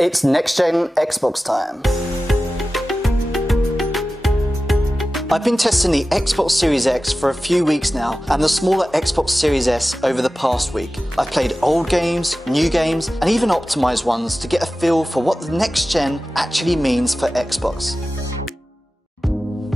It's next gen Xbox time. I've been testing the Xbox Series X for a few weeks now and the smaller Xbox Series S over the past week. I've played old games, new games, and even optimized ones to get a feel for what the next gen actually means for Xbox.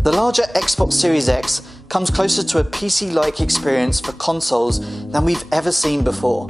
The larger Xbox Series X comes closer to a PC-like experience for consoles than we've ever seen before.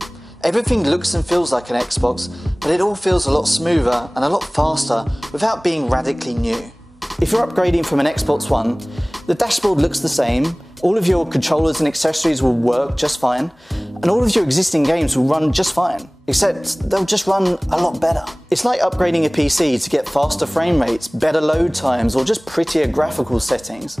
Everything looks and feels like an Xbox, but it all feels a lot smoother and a lot faster without being radically new. If you're upgrading from an Xbox One, the dashboard looks the same, all of your controllers and accessories will work just fine, and all of your existing games will run just fine, except they'll just run a lot better. It's like upgrading a PC to get faster frame rates, better load times, or just prettier graphical settings.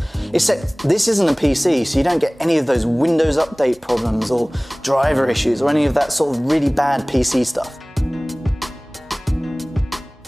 Except this isn't a PC, so you don't get any of those Windows Update problems or driver issues or any of that sort of really bad PC stuff.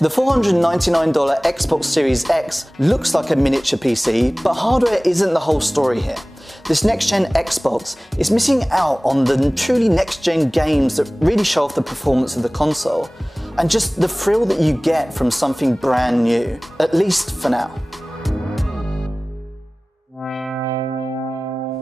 The $499 Xbox Series X looks like a miniature PC, but hardware isn't the whole story here. This next gen Xbox is missing out on the truly next gen games that really show off the performance of the console, and just the thrill that you get from something brand new, at least for now.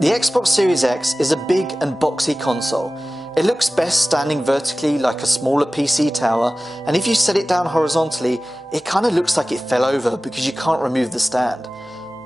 The Xbox Series X is a big and boxy console. It looks best standing vertically like a smaller PC tower, and if you set it down horizontally, it kind of looks like it fell over because you can't remove the stand.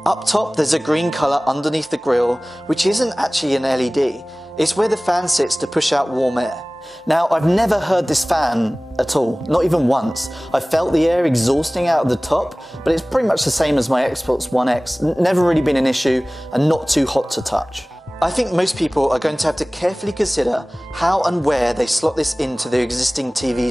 Up top, there's a green colour underneath the grille, which isn't actually an LED. It's where the fan sits to push out warm air. Now, I've never heard this fan at all, not even once. I felt the air exhausting out of the top, but it's pretty much the same as my Xbox One X. Never really been an issue and not too hot to touch. I think most people are going to have to carefully consider how and where they slot this into their existing TV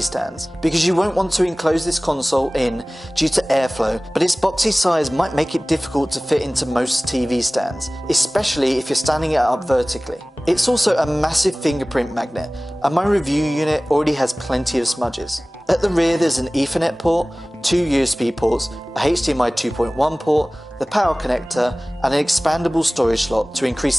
stands, because you won't want to enclose this console in due to airflow, but its boxy size might make it difficult to fit into most TV stands, especially if you're standing it up vertically. It's also a massive fingerprint magnet, and my review unit already has plenty of smudges. At the rear there's an Ethernet port, two USB ports, a HDMI 2.1 port, the power connector, and an expandable storage slot to increase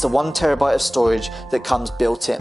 the 1TB of storage that comes built in.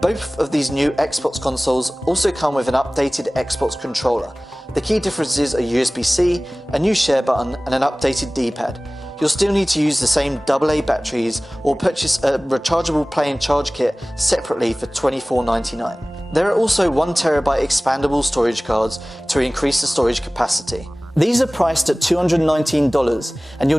Both of these new Xbox consoles also come with an updated Xbox controller. The key differences are USB-C, a new share button, and an updated D-pad. You'll still need to use the same AA batteries or purchase a rechargeable play and charge kit separately for $24.99. There are also 1TB expandable storage cards to increase the storage capacity. These are priced at $219 and you'll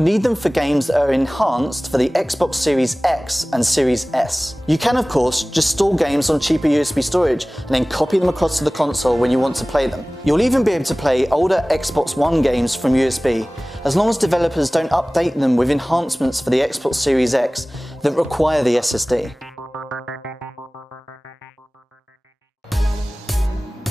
need them for games that are enhanced for the Xbox Series X and Series S. You can of course just store games on cheaper USB storage and then copy them across to the console when you want to play them. You'll even be able to play older Xbox One games from USB as long as developers don't update them with enhancements for the Xbox Series X that require the SSD.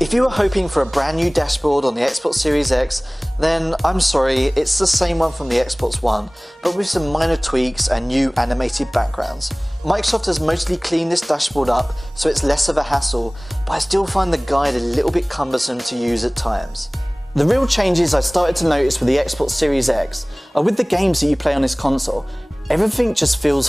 If you were hoping for a brand new dashboard on the Xbox Series X, then I'm sorry, it's the same one from the Xbox One, but with some minor tweaks and new animated backgrounds. Microsoft has mostly cleaned this dashboard up so it's less of a hassle, but I still find the guide a little bit cumbersome to use at times. The real changes I started to notice with the Xbox Series X are with the games that you play on this console. Everything just feels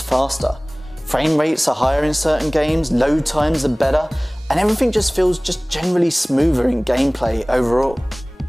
faster. Frame rates are higher in certain games, load times are better, and everything just feels just generally smoother in gameplay overall.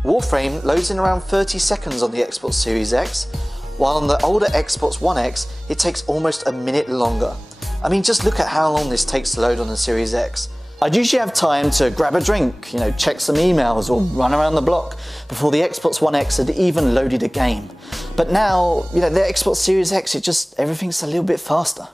Warframe loads in around 30 seconds on the Xbox Series X, while on the older Xbox One X it takes almost a minute longer. I mean just look at how long this takes to load on the Series X. I'd usually have time to grab a drink, you know, check some emails or run around the block before the Xbox One X had even loaded a game. But now, you know, the Xbox Series X, it just, everything's a little bit faster.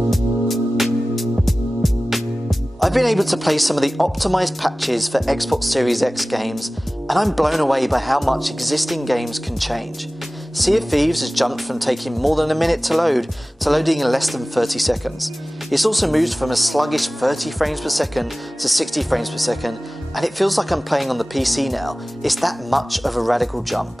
I've been able to play some of the optimized patches for Xbox Series X games, and I'm blown away by how much existing games can change. Sea of Thieves has jumped from taking more than a minute to load to loading in less than 30 seconds. It's also moved from a sluggish 30 frames per second to 60 frames per second, and it feels like I'm playing on the PC now. It's that much of a radical jump.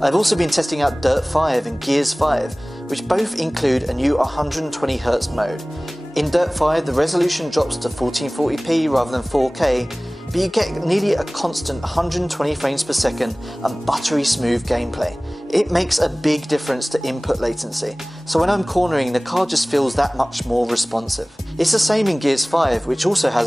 I've also been testing out Dirt 5 and Gears 5, which both include a new 120Hz mode. In Dirt 5, the resolution drops to 1440p rather than 4K, but you get nearly a constant 120 frames per second and buttery smooth gameplay. It makes a big difference to input latency, so when I'm cornering, the car just feels that much more responsive. It's the same in Gears 5, which also has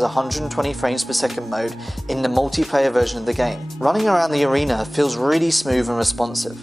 120 frames per second mode in the multiplayer version of the game. Running around the arena feels really smooth and responsive.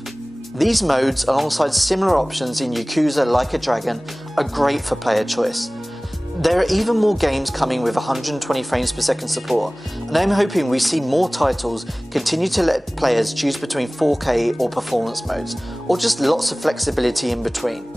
These modes, alongside similar options in Yakuza Like a Dragon, are great for player choice. There are even more games coming with 120 frames per second support, and I'm hoping we see more titles continue to let players choose between 4K or performance modes, or just lots of flexibility in between.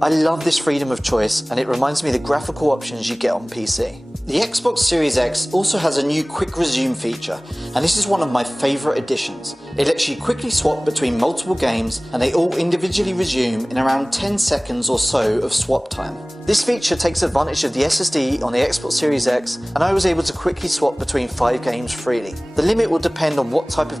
I love this freedom of choice, and it reminds me of the graphical options you get on PC. The Xbox Series X also has a new quick resume feature, and this is one of my favourite additions. It lets you quickly swap between multiple games, and they all individually resume in around 10 seconds or so of swap time. This feature takes advantage of the SSD on the Xbox Series X, and I was able to quickly swap between 5 games freely. The limit will depend on what type of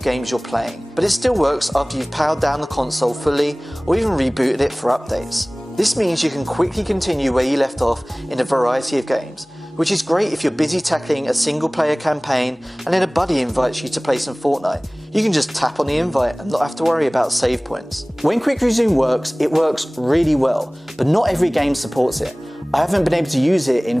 games you're playing, but it still works after you've powered down the console fully or even rebooted it for updates. This means you can quickly continue where you left off in a variety of games, which is great if you're busy tackling a single player campaign and then a buddy invites you to play some Fortnite. You can just tap on the invite and not have to worry about save points. When Quick Resume works, it works really well, but not every game supports it. I haven't been able to use it in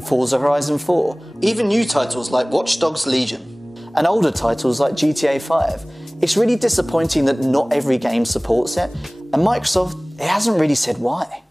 Forza Horizon 4, even new titles like Watch Dogs Legion, and older titles like GTA 5. It's really disappointing that not every game supports it, and Microsoft it hasn't really said why.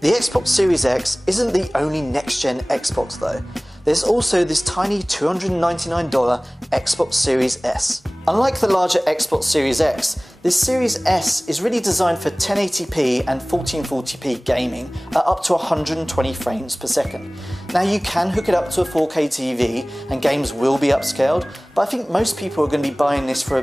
The Xbox Series X isn't the only next-gen Xbox though. There's also this tiny $299 Xbox Series S. Unlike the larger Xbox Series X, this Series S is really designed for 1080p and 1440p gaming at up to 120 frames per second. Now you can hook it up to a 4K TV and games will be upscaled, but I think most people are going to be buying this for a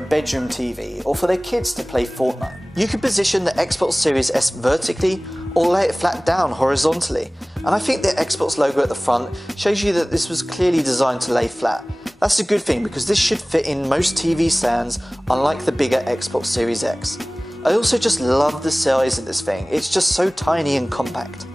bedroom TV or for their kids to play Fortnite. You can position the Xbox Series S vertically or lay it flat down horizontally. And I think the Xbox logo at the front shows you that this was clearly designed to lay flat. That's a good thing because this should fit in most TV stands unlike the bigger Xbox Series X. I also just love the size of this thing, it's just so tiny and compact.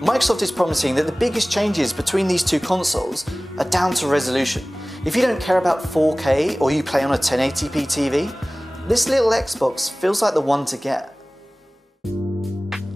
Microsoft is promising that the biggest changes between these two consoles are down to resolution. If you don't care about 4K or you play on a 1080p TV, this little Xbox feels like the one to get.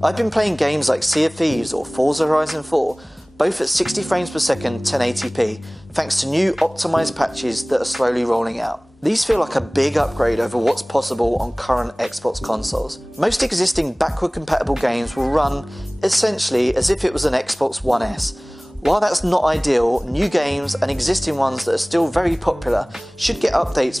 I've been playing games like Sea of Thieves or Forza Horizon 4, both at 60 frames per second 1080p, thanks to new optimized patches that are slowly rolling out. These feel like a big upgrade over what's possible on current Xbox consoles. Most existing backward compatible games will run essentially as if it was an Xbox One S, while that's not ideal, new games and existing ones that are still very popular should get updates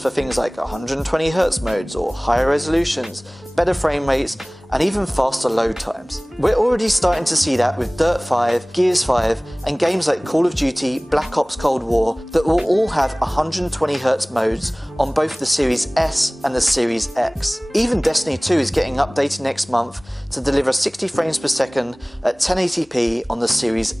for things like 120Hz modes or higher resolutions, better frame rates, and even faster load times. We're already starting to see that with Dirt 5, Gears 5, and games like Call of Duty, Black Ops Cold War that will all have 120Hz modes on both the Series S and the Series X. Even Destiny 2 is getting updated next month to deliver 60 frames per second at 1080p on the Series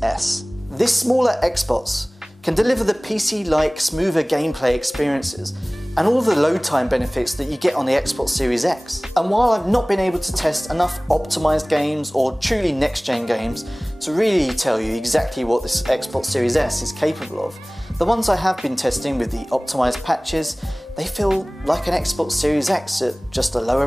S. This smaller Xbox can deliver the PC-like smoother gameplay experiences and all the load time benefits that you get on the Xbox Series X. And while I've not been able to test enough optimized games or truly next-gen games to really tell you exactly what this Xbox Series S is capable of, the ones I have been testing with the optimized patches, they feel like an Xbox Series X at just a lower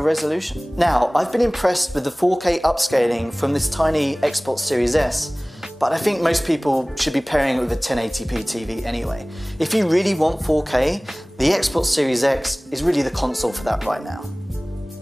resolution. Now, I've been impressed with the 4K upscaling from this tiny Xbox Series S, but I think most people should be pairing it with a 1080p TV anyway. If you really want 4K, the Xbox Series X is really the console for that right now.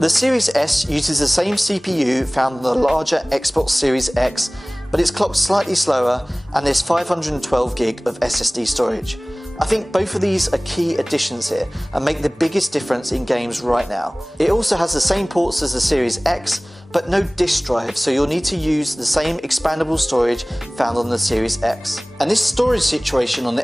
The Series S uses the same CPU found in the larger Xbox Series X, but it's clocked slightly slower and there's 512 gig of SSD storage. I think both of these are key additions here and make the biggest difference in games right now. It also has the same ports as the Series X, but no disk drive, so you'll need to use the same expandable storage found on the Series X. And this storage situation on the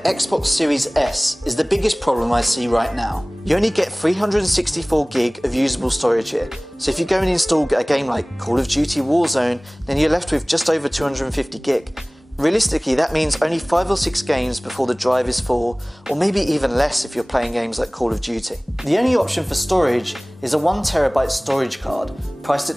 Xbox Series S is the biggest problem I see right now. You only get 364 gig of usable storage here, so if you go and install a game like Call of Duty Warzone, then you're left with just over 250 gig. Realistically, that means only 5 or 6 games before the drive is full, or maybe even less if you're playing games like Call of Duty. The only option for storage is a 1TB storage card, priced at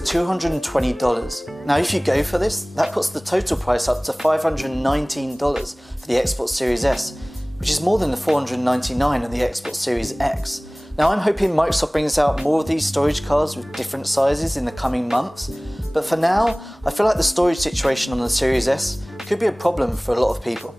$220. Now if you go for this, that puts the total price up to $519 for the Xbox Series S, which is more than the $499 on the Xbox Series X. Now I'm hoping Microsoft brings out more of these storage cards with different sizes in the coming months, but for now, I feel like the storage situation on the Series S could be a problem for a lot of people.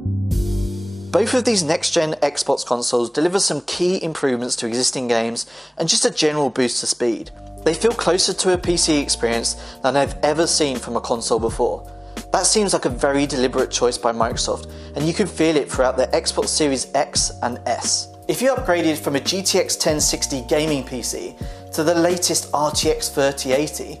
Both of these next-gen Xbox consoles deliver some key improvements to existing games and just a general boost to speed. They feel closer to a PC experience than I've ever seen from a console before. That seems like a very deliberate choice by Microsoft, and you can feel it throughout the Xbox Series X and S. If you upgraded from a GTX 1060 gaming PC to the latest RTX 3080,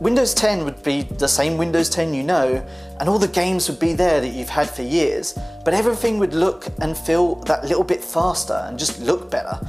Windows 10 would be the same Windows 10 you know, and all the games would be there that you've had for years, but everything would look and feel that little bit faster and just look better.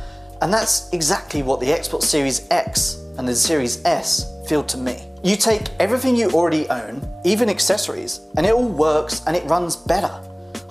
And that's exactly what the Xbox Series X and the Series S feel to me. You take everything you already own, even accessories, and it all works and it runs better.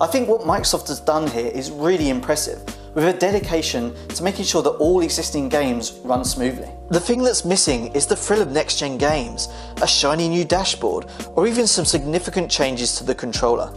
I think what Microsoft has done here is really impressive with a dedication to making sure that all existing games run smoothly. The thing that's missing is the thrill of next gen games, a shiny new dashboard, or even some significant changes to the controller.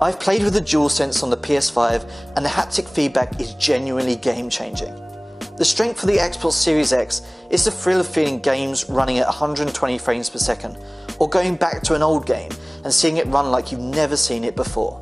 I've played with the DualSense on the PS5 and the haptic feedback is genuinely game changing. The strength for the Xbox Series X is the thrill of feeling games running at 120 frames per second, or going back to an old game and seeing it run like you've never seen it before.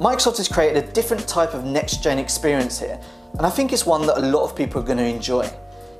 Microsoft has created a different type of next-gen experience here, and I think it's one that a lot of people are going to enjoy.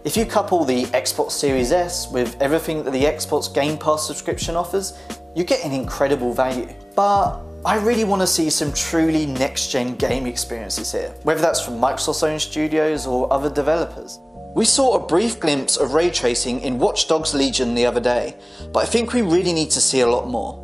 If you couple the Xbox Series S with everything that the Xbox Game Pass subscription offers, you get an incredible value. But I really want to see some truly next-gen game experiences here, whether that's from Microsoft's own studios or other developers. We saw a brief glimpse of ray tracing in Watch Dogs Legion the other day, but I think we really need to see a lot more.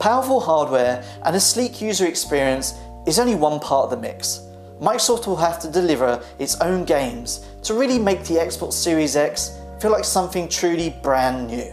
Powerful hardware and a sleek user experience is only one part of the mix. Microsoft will have to deliver its own games to really make the Xbox Series X feel like something truly brand new.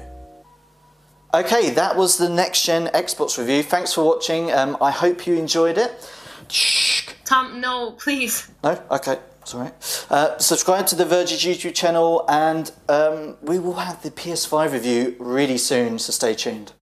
Okay, that was the next gen Xbox review. Thanks for watching. Um, I hope you enjoyed it. Shh. Tom, no, please. No? Okay, sorry. Uh, subscribe to the Verge's YouTube channel and um, we will have the PS5 review really soon, so stay tuned.